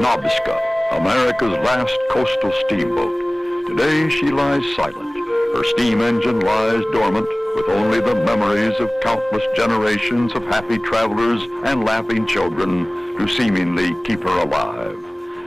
Nobska, America's last coastal steamboat. Today she lies silent. Her steam engine lies dormant with only the memories of countless generations of happy travelers and laughing children to seemingly keep her alive.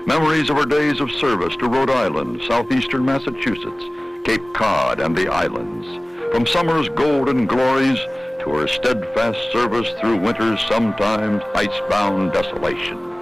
Memories of her days of service to Rhode Island, southeastern Massachusetts, Cape Cod, and the islands. From summer's golden glories to her steadfast service through winter's sometimes icebound desolation.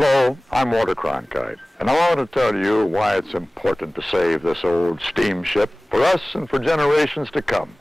Hello, I'm Walter Cronkite, and I want to tell you why it's important to save this old steamship for us and for generations to come.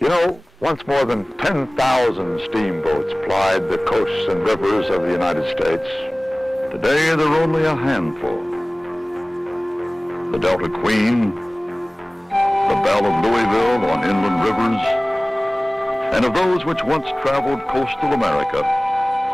You know, once more than 10,000 steamboats plied the coasts and rivers of the United States. Today, there are only a handful. The Delta Queen, the Belle of Louisville on inland rivers, and of those which once traveled coastal America,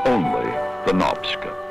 only the Nobska.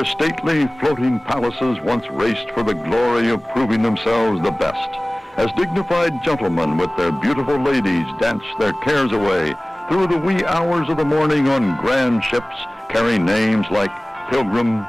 Where stately floating palaces once raced for the glory of proving themselves the best, as dignified gentlemen with their beautiful ladies danced their cares away through the wee hours of the morning on grand ships carrying names like Pilgrim,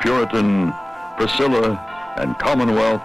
Puritan, Priscilla, and Commonwealth,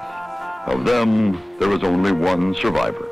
of them there is only one survivor.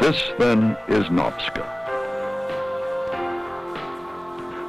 This, then, is Nobska.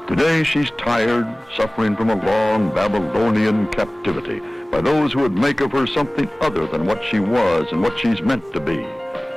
Today she's tired, suffering from a long Babylonian captivity by those who would make of her something other than what she was and what she's meant to be,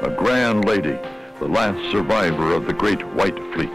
a grand lady, the last survivor of the great White Fleet.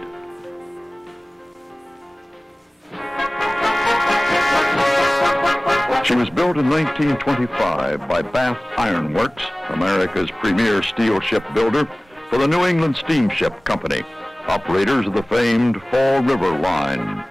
She was built in 1925 by Bath Iron Works, America's premier steel ship builder, for the New England Steamship Company, operators of the famed Fall River Line.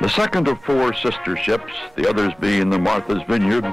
The second of four sister ships, the others being the Martha's Vineyard,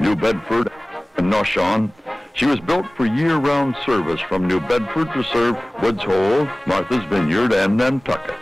New Bedford, and Naushon, she was built for year-round service from New Bedford to serve Woods Hole, Martha's Vineyard, and Nantucket.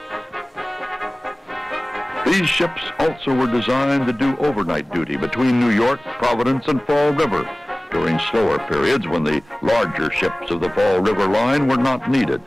These ships also were designed to do overnight duty between New York, Providence, and Fall River during slower periods when the larger ships of the Fall River line were not needed.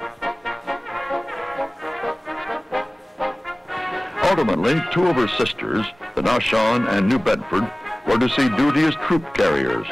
Ultimately, two of her sisters, the Naushon and New Bedford, were to see duty as troop carriers.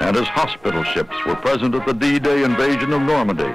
And as hospital ships were present at the D-Day invasion of Normandy.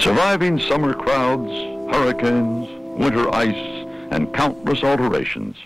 Surviving summer crowds, hurricanes, winter ice, and countless alterations,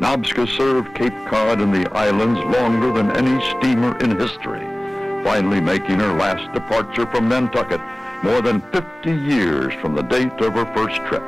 Nobska served Cape Cod and the islands longer than any steamer in history, finally making her last departure from Nantucket more than 50 years from the date of her first trip.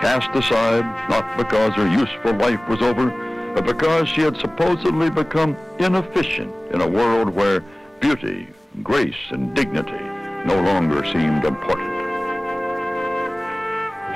Cast aside, not because her useful life was over, but because she had supposedly become inefficient in a world where beauty, grace, and dignity no longer seemed important.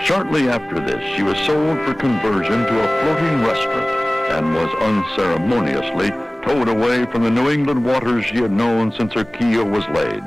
Shortly after this, she was sold for conversion to a floating restaurant and was unceremoniously towed away from the New England waters she had known since her keel was laid.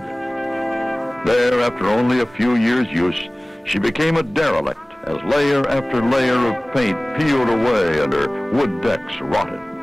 There, after only a few years' use, she became a derelict as layer after layer of paint peeled away and her wood decks rotted.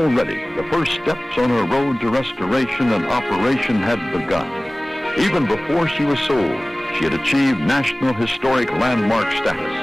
Already the first steps on her road to restoration and operation had begun. Even before she was sold, she had achieved National Historic Landmark status.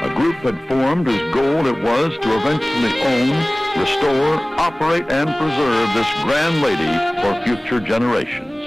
A group had formed whose goal it was to eventually own, restore, operate, and preserve this grand lady for future generations.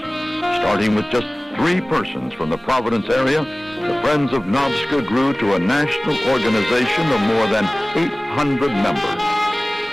Starting with just three persons from the Providence area, the Friends of Nobska grew to a national organization of more than 800 members.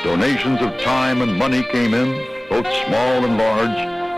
Donations of time and money came in, both small and large,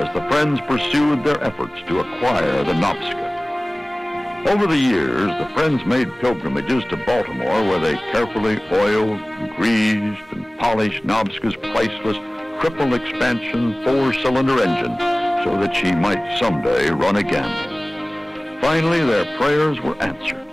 as the Friends pursued their efforts to acquire the Nobska. Over the years, the Friends made pilgrimages to Baltimore where they carefully oiled, greased, and polished Nobska's priceless triple expansion four-cylinder engine so that she might someday run again. Finally, their prayers were answered.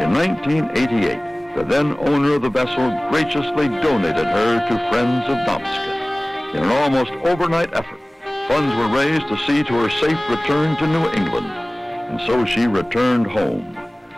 In 1988, the then owner of the vessel graciously donated her to Friends of Nobska. In an almost overnight effort, funds were raised to see to her safe return to New England, and so she returned home,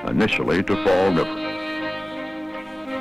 initially to Fall River.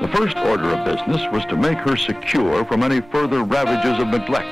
The first order of business was to make her secure from any further ravages of neglect.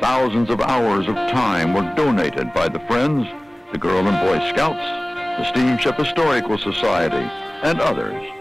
Thousands of hours of time were donated by the Friends, the Girl and Boy Scouts, the Steamship Historical Society, and others.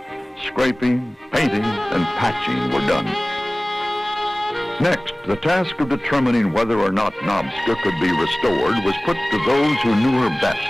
Scraping, painting, and patching were done. Next, the task of determining whether or not Nobska could be restored was put to those who knew her best.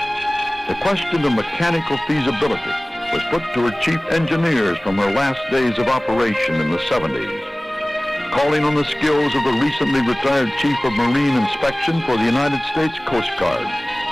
The question of mechanical feasibility was put to her chief engineers from her last days of operation in the 70s. Calling on the skills of the recently retired chief of marine inspection for the United States Coast Guard,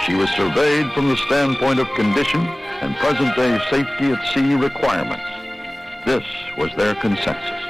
she was surveyed from the standpoint of condition and present-day safety at sea requirements. This was their consensus.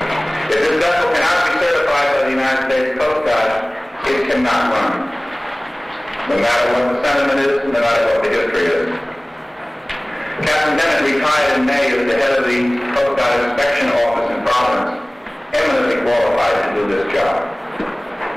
If this vessel cannot be certified by the United States Coast Guard, it cannot run. No matter what the sentiment is, no matter what the history is. Captain Bennett retired in May as the head of the Coast Guard Inspection Office in Providence, eminently qualified to do this job.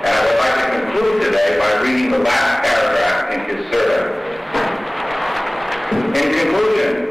And I would like to conclude today by reading the last paragraph in his survey. In conclusion,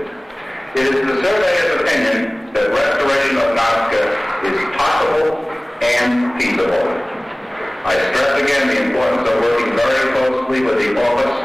it is the surveyor's opinion that restoration of Nobska is possible and feasible. I stress again the importance of working very closely with the office,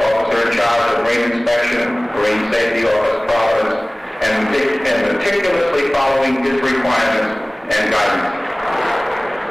officer in charge of marine inspection, marine safety office, Providence, and, and meticulously following his requirements and guidance.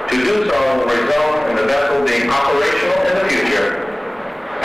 To do so will result in the vessel being operational in the future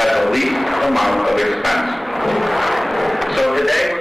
at the least amount of expense. So today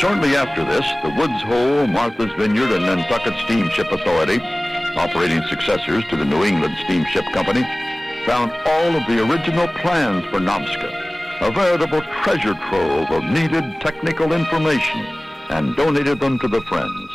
Shortly after this, the Woods Hole, Martha's Vineyard, and Nantucket Steamship Authority, operating successors to the New England Steamship Company, found all of the original plans for Nobska, a veritable treasure trove of needed technical information, and donated them to the Friends.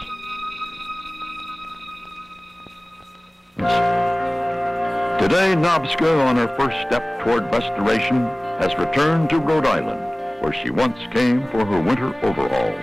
Today, Nobska, on her first step toward restoration, has returned to Rhode Island, where she once came for her winter overalls.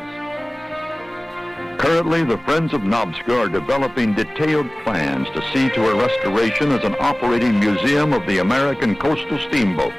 Currently, the Friends of Nobska are developing detailed plans to see to her restoration as an operating museum of the American coastal steamboat,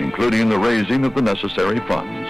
including the raising of the necessary funds.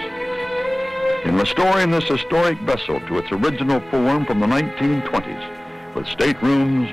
In restoring this historic vessel to its original form from the 1920s, with staterooms,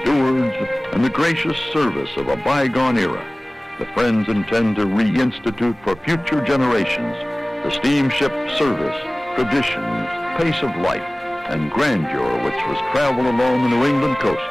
stewards, and the gracious service of a bygone era, the Friends intend to reinstitute for future generations the steamship service, traditions, pace of life, and grandeur which was traveled along the New England coast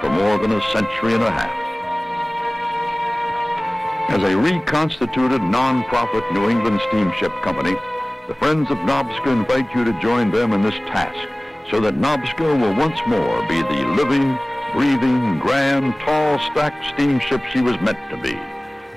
for more than a century and a half. As a reconstituted non-profit New England Steamship Company, the Friends of Nobska invite you to join them in this task so that Nobska will once more be the living, breathing, grand, tall, stacked steamship she was meant to be,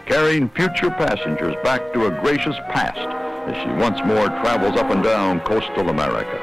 carrying future passengers back to a gracious past as she once more travels up and down coastal America.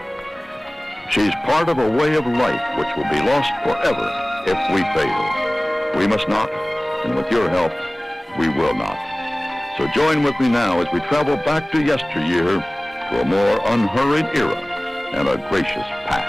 She's part of a way of life which will be lost forever if we fail. We must not, and with your help, we will not. So join with me now as we travel back to yesteryear to a more unhurried era and a gracious past.